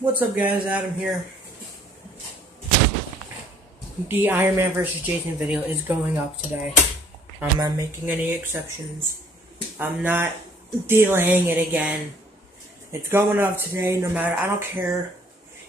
What's up, guys? Adam here. The Iron Man vs. Jason video is going up today. I'm not making any exceptions. I'm not delaying it again. It's going up today no matter, I don't care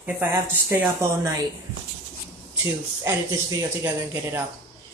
if I have to stay up all night to edit this video together and get it up.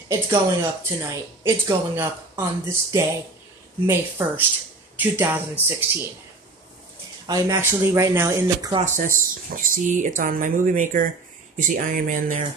It's going up tonight. It's going up on this day, May 1st, 2016. I'm actually right now in the process. You see, it's on my movie maker. You see Iron Man there.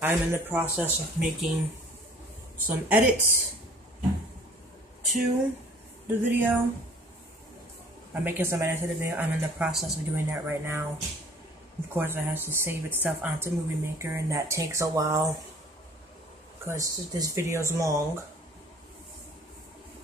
I'm in the process of making some edits to the video. I'm making some edits to the video. I'm in the process of doing that right now. Of course, it has to save itself onto Movie Maker, and that takes a while because this video is long.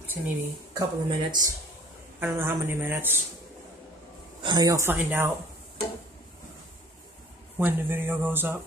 To maybe a couple of minutes. I don't know how many minutes. Uh, you'll find out when the video goes up.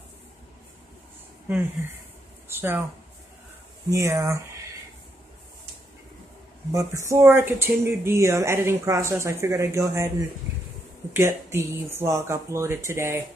Mm -hmm. So, yeah. But before I continue the um, editing process, I figured I'd go ahead and get the vlog uploaded today.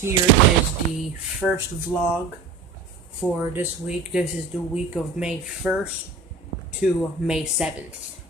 Here is the first vlog for this week. This is the week of May 1st to May 7th.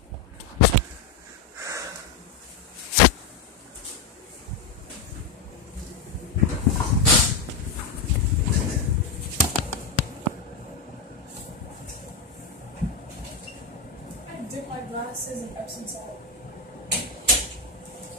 Glasses and Epsom salt.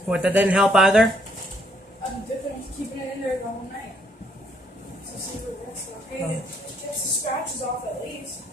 What, that didn't help either? I'm dipping, keeping it in there the whole night. So see what that's okay. Oh. It gets the scratches off at least.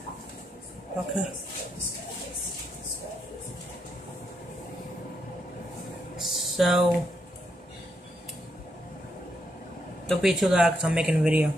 Okay. So, don't be too loud because I'm making a video.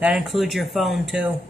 That includes your phone too.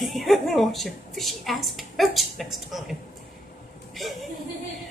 You're gonna watch your fishy ass coach next time.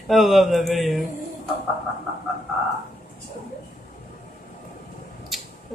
I love that video.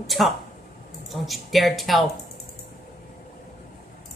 Tell. Don't you dare tell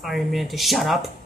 Iron Man to shut up.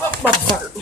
oh, my heart.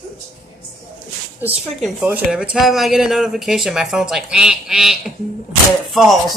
This freaking bullshit. Every time I get a notification, my phone's like, eh, eh, and it falls.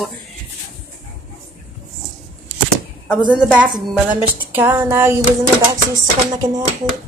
I was in the bathroom when I missed the car. Now you was in the backseat sucking like an athlete.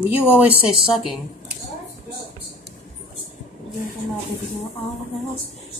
You always say sucking.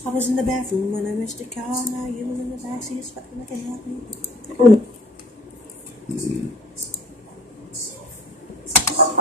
I was in the bathroom when I missed the car. Now you was in the backseat sucking like an athlete.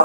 Oh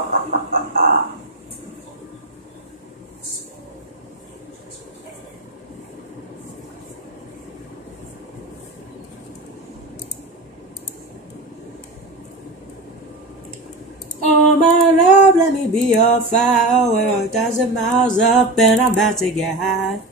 my love, let me be your fire. We're a thousand miles up and I'm about to get high.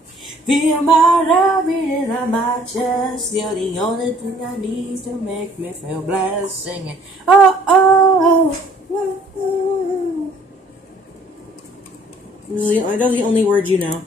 Feel my love beating on my chest. You're the only thing I need to make me feel blessed. Singing, oh, oh, oh, oh. oh. Those are the only words you know.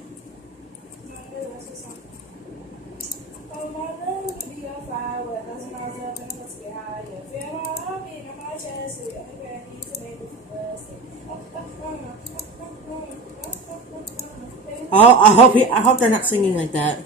Oh, I hope he, I hope they're not singing like that.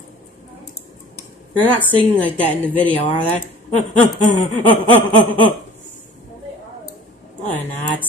They're not singing like that in the video, are they? they're not.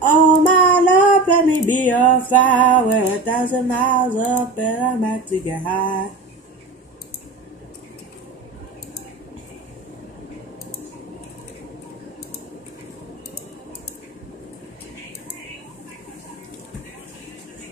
Oh my love, let me be your fire. We're a thousand miles up and I'm back to get high.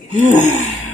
She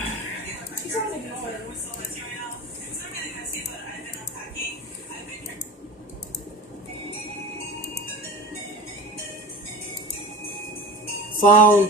Phone.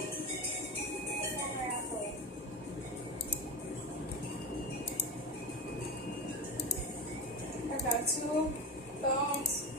I got two phones.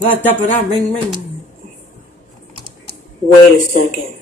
Let up and ring ring. Wait a second.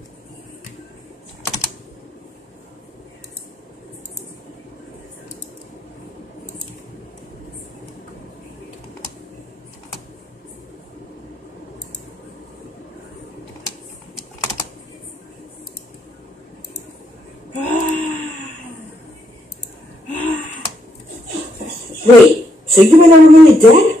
Wait, so you were never really dead?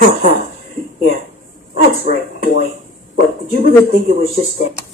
Yeah, that's right, boy. But did you really think it was just that?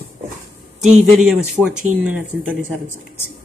The video is 14 minutes and 37 seconds.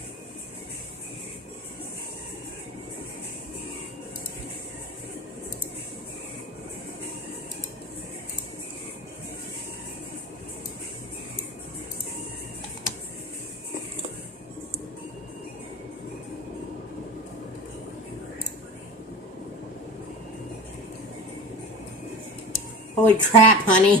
Holy crap, honey.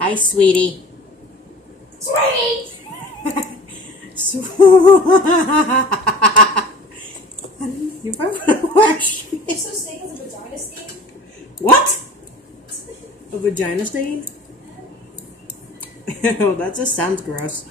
Hi, sweetie. Sweetie! honey, you want to wash Is so stain as a vagina stain? What? A vagina stain? Ew, that just sounds gross.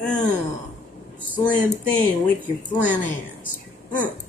Oh, slim thin with your flat ass. Mm.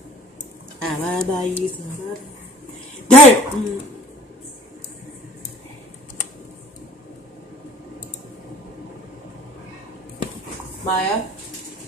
I'm gonna buy you some butter. Damn! Maya,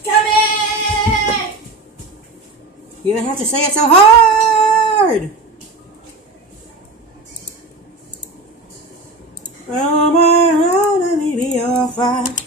Come in! you don't have to say it so hard! Oh my God, maybe you're fine.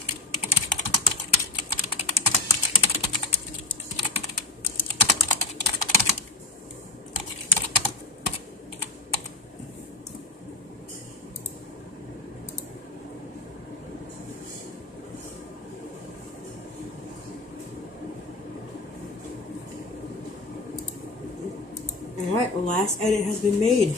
Alright, last edit has been made.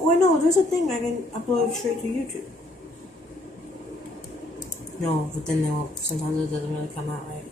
Oh, I know, there's a thing I can upload straight to YouTube. No, but then they'll, sometimes it doesn't really come out right.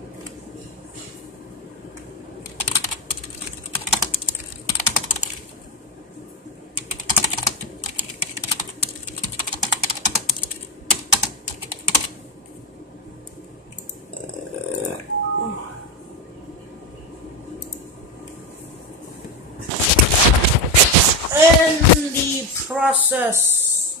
And the process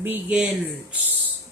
begins.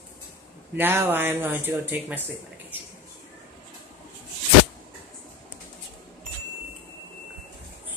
Now I am going to go take my sleep medication.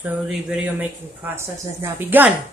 So the video making process has now begun.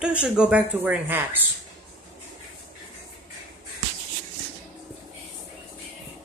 I should go back to wearing hats.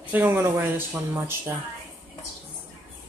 I think I'm gonna wear this one much though.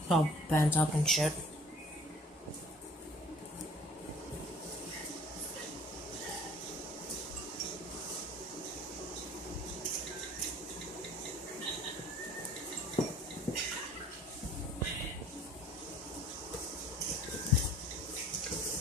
All bent up and shit.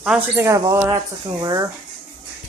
I honestly think out of all the hats I can wear,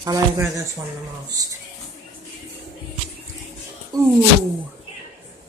I might wear this one the most. Ooh.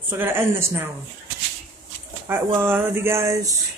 So I gotta end this now. Alright, well, I love you guys,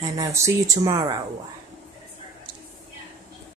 and I'll see you tomorrow.